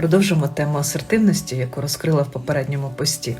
Продовжимо тему асертивності, яку розкрила в попередньому пості.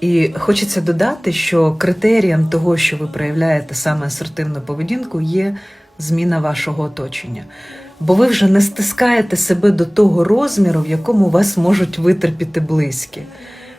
І хочеться додати, що критерієм того, що ви проявляєте саме асертивну поведінку, є зміна вашого оточення. Бо ви вже не стискаєте себе до того розміру, в якому вас можуть витерпіти близькі.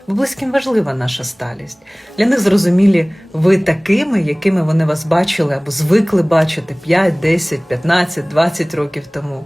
Бо близьким важлива наша сталість. Для них зрозумілі ви такими, якими вони вас бачили або звикли бачити 5, 10, 15, 20 років тому.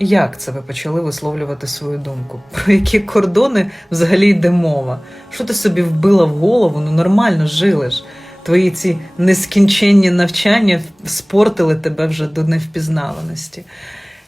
Як це ви почали висловлювати свою думку? Про які кордони взагалі йде мова? Що ти собі вбила в голову? Ну нормально жили ж. Твої ці нескінченні навчання спортили тебе вже до невпізнаваності.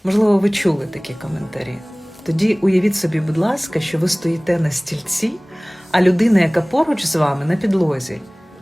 Можливо, ви чули такі коментарі. Тоді уявіть собі, будь ласка, що ви стоїте на стільці, а людина, яка поруч з вами на підлозі,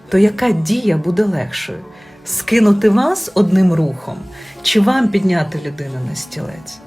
то яка дія буде легшою? Скинути вас одним рухом чи вам підняти людину на стілець?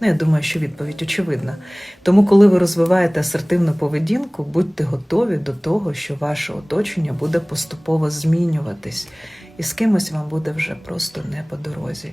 Ну, я думаю, що відповідь очевидна. Тому, коли ви розвиваєте асертивну поведінку, будьте готові до того, що ваше оточення буде поступово змінюватись, і з кимось вам буде вже просто не по дорозі.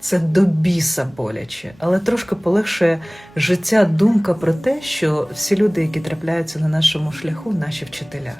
Це до біса боляче, але трошки полегшує життя думка про те, що всі люди, які трапляються на нашому шляху, наші вчителя,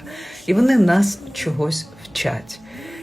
і вони нас чогось вчать.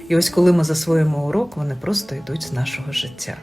І ось коли ми засвоїмо урок, вони просто йдуть з нашого життя.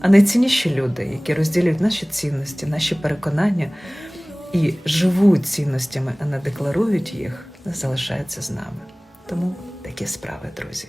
А найцінніші люди, які розділюють наші цінності, наші переконання і живуть цінностями, а не декларують їх, залишаються з нами. Тому такі справи, друзі.